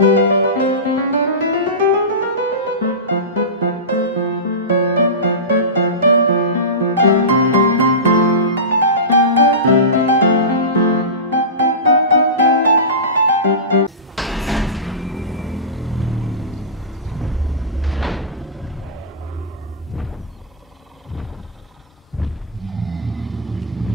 Música